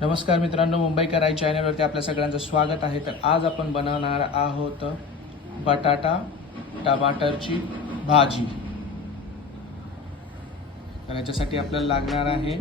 नमस्कार मित्रांनो मुंबईकर आई चॅनलवरती आपल्या सगळ्यांचं स्वागत आहे. तर आज आपण बनवणार आहोत बटाटा टमाटरची भाजी. तर याच्यासाठी आपल्याला लागणार आहे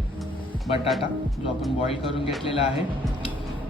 बटाटा जो आपण बॉईल करून घेतलेला आहे.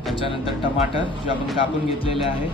त्याच्यानंतर टमाटर जे आपण कापून घेतलेले आहे.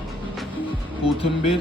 कोथिंबीर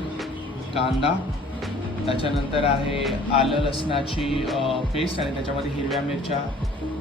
कांदा. त्याच्यानंतर आहे आलं लसणाची पेस्ट आणि त्याच्यामध्ये हिरव्या मिरच्या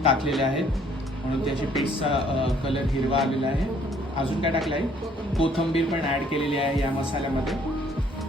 टाकलेल्या आहेत. म्हणून त्याची पेस्टचा कलर हिरवा आलेला आहे. अजून काय टाकलं आहे कोथिंबीर पण ॲड केलेली आहे या मसाल्यामध्ये.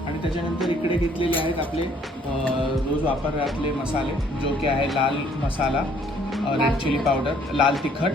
आणि त्याच्यानंतर इकडे घेतलेले आहेत आपले रोज वापरातले मसाले जो की आहे लाल मसाला रेड चिली पावडर लाल तिखट.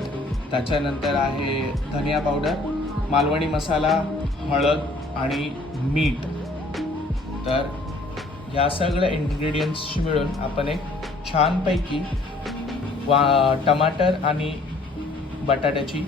त्याच्यानंतर आहे धनिया पावडर मालवणी मसाला हळद आणि मीठ. तर या सगळ्या इन्ग्रेडियंट्सची मिळून आपण एक छानपैकी वा टमाटर आणि बटाट्याची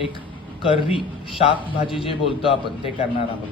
एक कर्री शाक भाजी जे बोलतो आपण ते करणार आहोत.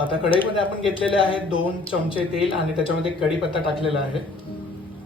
आता कढईमध्ये आपण घेतलेले आहेत दोन चमचे तेल आणि त्याच्यामध्ये कढीपत्ता टाकलेला आहे.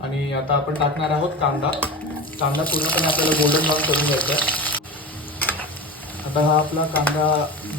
आणि आता आपण टाकणार आहोत कांदा. कांदा पूर्णपणे आपल्याला गोल्डन ब्राऊन करून घ्यायचा आहे. आता हा आपला कांदा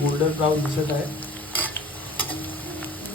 गोल्डन ब्राऊन दिसत आहे.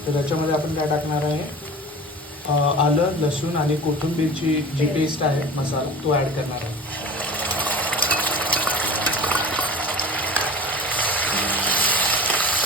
तर त्याच्यामध्ये आपण काय टाकणार आहे? आलं लसूण आणि कोथिंबीरची जी पेस्ट आहे मसाला तो ॲड करणार आहे.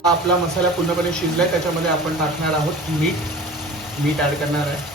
हा आपला मसाला पूर्णपणे शिजलाय त्याच्यामध्ये आपण टाकणार आहोत मीठ. मीठ ॲड करणार आहे.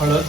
हळद.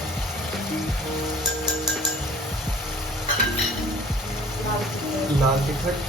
लाल तिखट.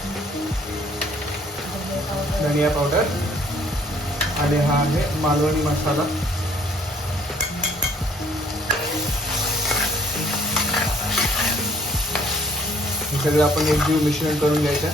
धनिया पावडर आणि हा आहे मालवणी मसाला हे सगळं आपण एकजीव मिश्रण करून घ्यायचं.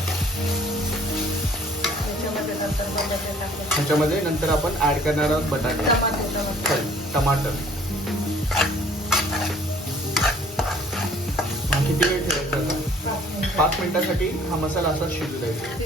ह्याच्यामध्ये नंतर आपण ऍड करणार आहोत बटाटे टमाटर किती वेळ ठेवायचा? पाच मिनिटं. पाच मिनिटासाठी हा मसाला असा शिजू द्यायचा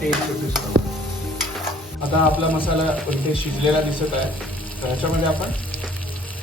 तेल. सुटूस आता आपला मसाला इथे शिजलेला दिसत आहे तर ह्याच्यामध्ये आपण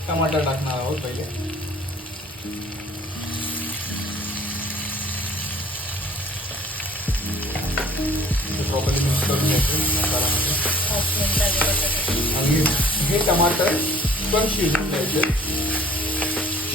टमाटर टाकणार आहोत पहिले. प्रॉपरली मिक्स करून घ्यायचं मसाल्यामध्ये. आणि हे टमाटर पण शिजून द्यायचे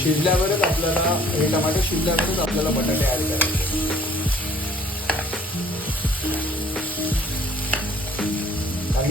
शिजल्यावरच आपल्याला हे टमाटर शिजल्यावरच आपल्याला बटाटे ॲड करायचे.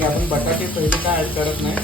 आणि आपण बटाटे पहिले काय ॲड करत नाही?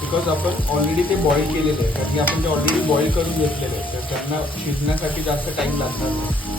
बिकॉज आपण ऑलरेडी ते बॉईल केलेले आहे कारण की आपण ते ऑलरेडी बॉईल करून घेतलेले आहे तर त्यांना शिजण्यासाठी जास्त टाईम लागणार नाही.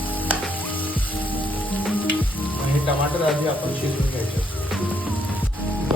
आणि हे टमाटर आधी आपण शिजवून घ्यायचे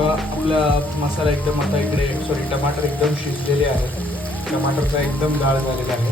आपला मसाला एकदम आता इकडे सॉरी टमाटर एकदम शिजलेले आहे टमाटरचा एकदम गाळ झालेला आहे.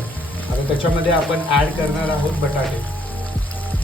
आता त्याच्यामध्ये आपण ॲड करणार आहोत बटाटे.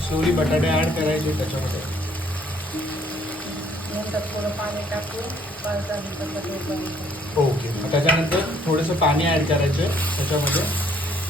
स्लोली बटाटे ॲड करायचे त्याच्यामध्ये. नंतर थोडं पाणी टाकून पाच दहा ओके. त्याच्यानंतर थोडंसं पाणी ॲड करायचं त्याच्यामध्ये.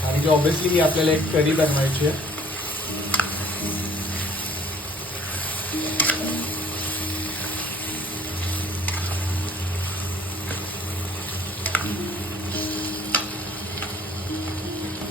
आणि की ऑब्विसली ही आपल्याला एक कढी बनवायची आहे.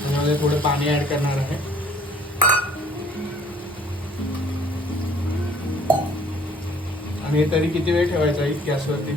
त्याच्यामध्ये थोडं पाणी ॲड करणार आहे. हे तरी किती वेळ ठेवायचं आहे गॅसवरती?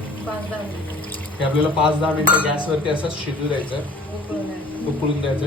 हे आपल्याला पाच दहा मिनिटं गॅसवरती असंच शिजू द्यायचं. आहे उकळून द्यायचं.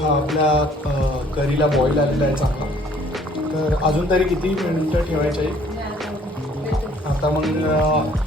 हा आपल्या करीला बॉईल आलेला आहे चांगला. तर अजून तरी किती मिनिटं ठेवायचं आहे. आता मग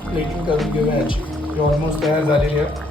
प्लेटिंग करून घेऊया याची. ही ऑलमोस्ट तयार झालेली आहे.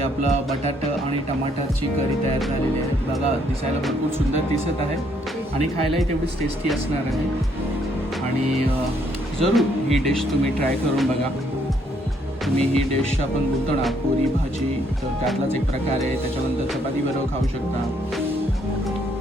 ही आपलं बटाटा आणि टमाटरची करी तयार झालेली आहे. बघा दिसायला भरपूर सुंदर दिसत आहे आणि खायलाही तेवढीच टेस्टी असणार आहे. आणि जरूर ही डिश तुम्ही ट्राय करून बघा. तुम्ही ही डिश आपण बोलतो ना पुरी भाजी तर त्यातलाच एक प्रकार आहे. त्याच्यानंतर चपातीबरोबर खाऊ शकता.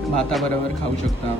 भाताबरोबर खाऊ शकता.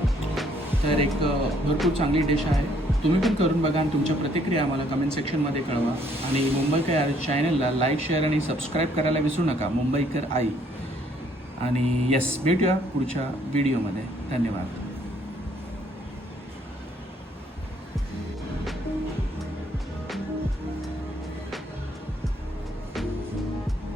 तर एक भरपूर चांगली डिश आहे. तुम्ही पण करून बघा आणि तुमच्या प्रतिक्रिया आम्हाला कमेंट सेक्शनमध्ये कळवा. आणि मुंबईकर चॅनलला लाईक शेअर आणि सबस्क्राईब करायला विसरू नका. मुंबईकर आई. आणि येस भेटूया पुढच्या व्हिडिओमध्ये धन्यवाद.